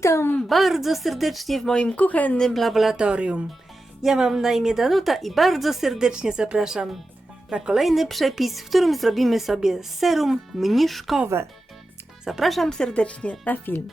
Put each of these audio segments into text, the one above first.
Witam bardzo serdecznie w moim kuchennym laboratorium. Ja mam na imię Danuta i bardzo serdecznie zapraszam na kolejny przepis, w którym zrobimy sobie serum mniszkowe. Zapraszam serdecznie na film.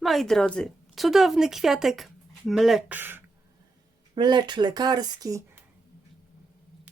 Moi drodzy, cudowny kwiatek mlecz. Mlecz lekarski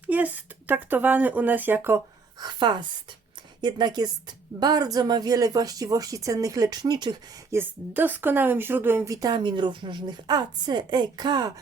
jest traktowany u nas jako chwast. Jednak jest bardzo ma wiele właściwości cennych leczniczych. Jest doskonałym źródłem witamin różnych A, C, E, K,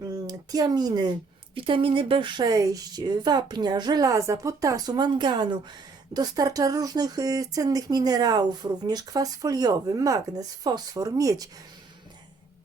mm, tiaminy, witaminy B6, y, wapnia, żelaza, potasu, manganu. Dostarcza różnych y, cennych minerałów, również kwas foliowy, magnez, fosfor, miedź.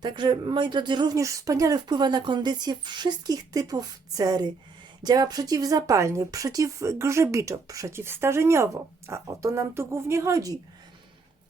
Także, moi drodzy, również wspaniale wpływa na kondycję wszystkich typów cery. Działa przeciwzapalnie, przeciwgrzybiczo, przeciwstarzeniowo, a o to nam tu głównie chodzi.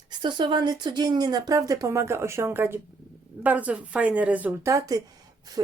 Stosowany codziennie naprawdę pomaga osiągać bardzo fajne rezultaty w,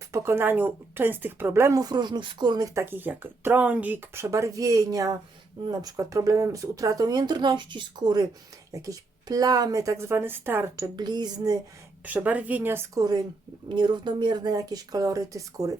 w pokonaniu częstych problemów różnych skórnych, takich jak trądzik, przebarwienia, na przykład problemem z utratą jędrności skóry, jakieś plamy, tak zwane starcze, blizny, przebarwienia skóry, nierównomierne jakieś koloryty skóry.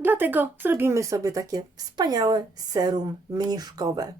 Dlatego zrobimy sobie takie wspaniałe serum mniszkowe.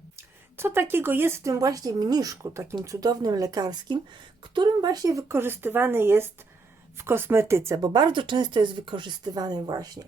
Co takiego jest w tym właśnie mniszku, takim cudownym lekarskim, którym właśnie wykorzystywany jest w kosmetyce, bo bardzo często jest wykorzystywany właśnie.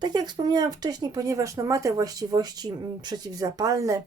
Tak jak wspomniałam wcześniej, ponieważ no, ma te właściwości mm, przeciwzapalne,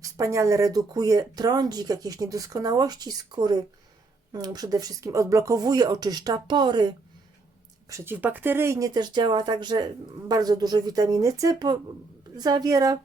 wspaniale redukuje trądzik, jakieś niedoskonałości skóry, mm, przede wszystkim odblokowuje, oczyszcza pory, przeciwbakteryjnie też działa, także bardzo dużo witaminy C zawiera,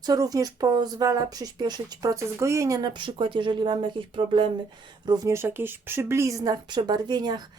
co również pozwala przyspieszyć proces gojenia, na przykład jeżeli mamy jakieś problemy, również jakieś przy bliznach, przebarwieniach,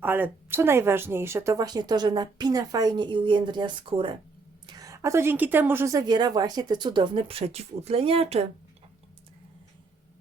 ale co najważniejsze, to właśnie to, że napina fajnie i ujędrnia skórę. A to dzięki temu, że zawiera właśnie te cudowne przeciwutleniacze.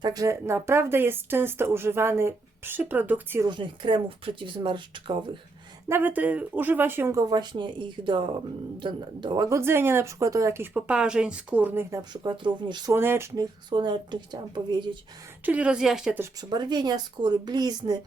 Także naprawdę jest często używany przy produkcji różnych kremów przeciwzmarszczkowych. Nawet y, używa się go właśnie ich do, do, do łagodzenia, na przykład do jakichś poparzeń skórnych, na przykład również słonecznych, słonecznych chciałam powiedzieć, czyli rozjaśnia też przebarwienia skóry, blizny.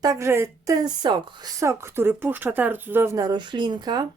Także ten sok, sok, który puszcza ta cudowna roślinka,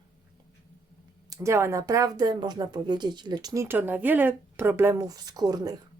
działa naprawdę, można powiedzieć, leczniczo na wiele problemów skórnych.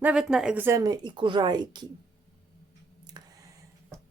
Nawet na egzemy i kurzajki.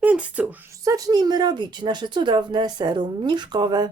Więc cóż, zacznijmy robić nasze cudowne serum mniszkowe.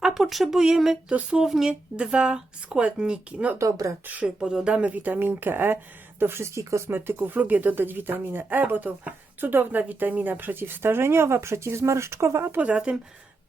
A potrzebujemy dosłownie dwa składniki. No dobra, trzy, bo dodamy witaminkę E. Do wszystkich kosmetyków lubię dodać witaminę E, bo to cudowna witamina przeciwstarzeniowa, przeciwzmarszczkowa, a poza tym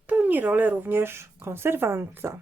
pełni rolę również konserwanta.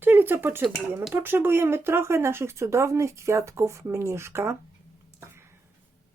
Czyli co potrzebujemy? Potrzebujemy trochę naszych cudownych kwiatków mniszka,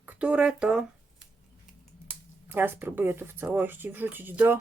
które to ja spróbuję tu w całości wrzucić do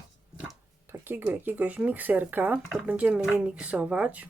takiego jakiegoś mikserka. To będziemy je miksować.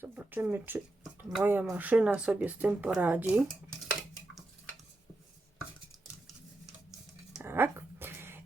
Zobaczymy, czy moja maszyna sobie z tym poradzi. Tak.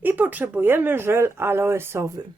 I potrzebujemy żel aloesowy.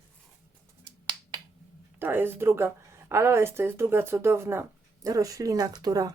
To jest druga, aloes to jest druga cudowna roślina, która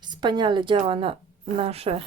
wspaniale działa na nasze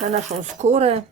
na naszą skórę.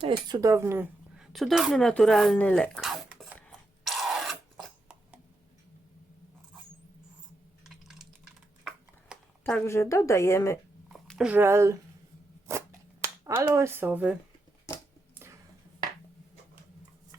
To jest cudowny, cudowny, naturalny lek. Także dodajemy żel aloesowy.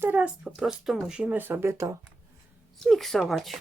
Teraz po prostu musimy sobie to zmiksować.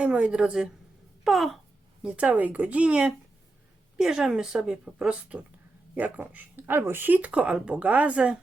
No i moi drodzy, po niecałej godzinie bierzemy sobie po prostu jakąś albo sitko, albo gazę.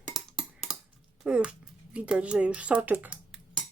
Tu już widać, że już soczek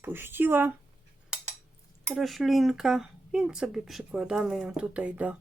puściła roślinka, więc sobie przykładamy ją tutaj do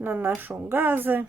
na naszą gazę,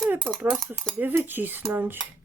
żeby po prostu sobie wycisnąć.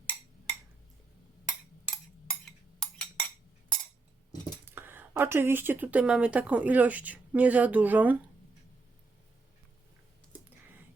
Oczywiście tutaj mamy taką ilość nie za dużą.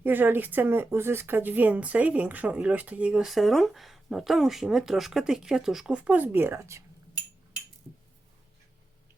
Jeżeli chcemy uzyskać więcej, większą ilość takiego serum, no to musimy troszkę tych kwiatuszków pozbierać.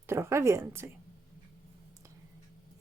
Trochę więcej.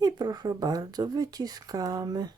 I proszę bardzo, wyciskamy.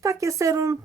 Takie serum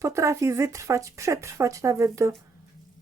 potrafi wytrwać, przetrwać nawet do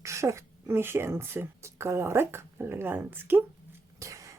3 miesięcy. Kolorek elegancki.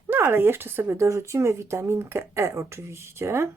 No ale jeszcze sobie dorzucimy witaminkę E oczywiście.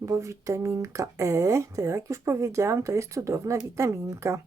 Bo witaminka E, to jak już powiedziałam, to jest cudowna witaminka.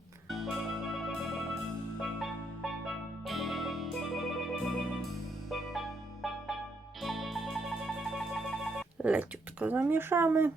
Leciutko zamieszamy.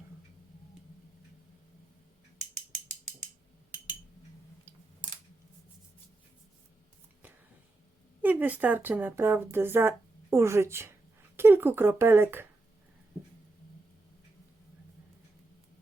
Wystarczy naprawdę za użyć kilku kropelek,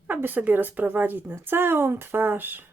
aby sobie rozprowadzić na całą twarz.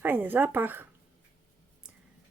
Fajny zapach,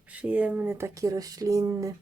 przyjemny, taki roślinny.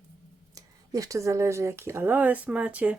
Jeszcze zależy jaki aloes macie.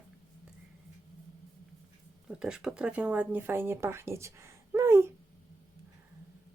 To też potrafią ładnie, fajnie pachnieć. No i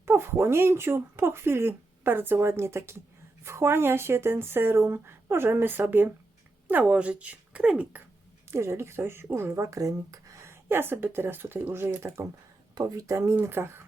po wchłonięciu, po chwili bardzo ładnie taki wchłania się ten serum, możemy sobie nałożyć kremik, jeżeli ktoś używa kremik. Ja sobie teraz tutaj użyję taką po witaminkach.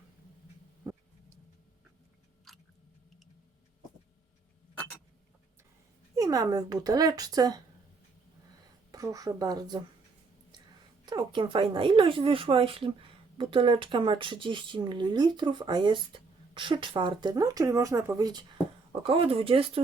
I mamy w buteleczce. Proszę bardzo. Całkiem fajna ilość wyszła, jeśli buteleczka ma 30 ml, a jest 3 czwarte. No, czyli można powiedzieć około 20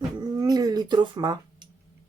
ml ma.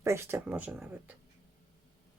20 może nawet.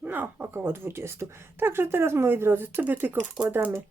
No, około 20. Także teraz, moi drodzy, sobie tylko wkładamy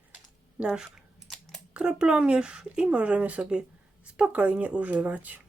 nasz kroplomierz i możemy sobie spokojnie używać.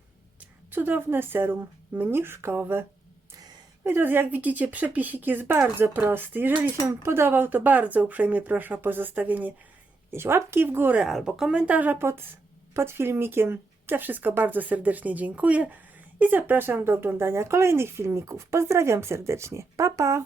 Cudowne serum mniszkowe. Moi drodzy, jak widzicie, przepisik jest bardzo prosty. Jeżeli się podobał, to bardzo uprzejmie proszę o pozostawienie jakiejś łapki w górę albo komentarza pod, pod filmikiem. Za wszystko bardzo serdecznie dziękuję i zapraszam do oglądania kolejnych filmików. Pozdrawiam serdecznie. Pa, pa!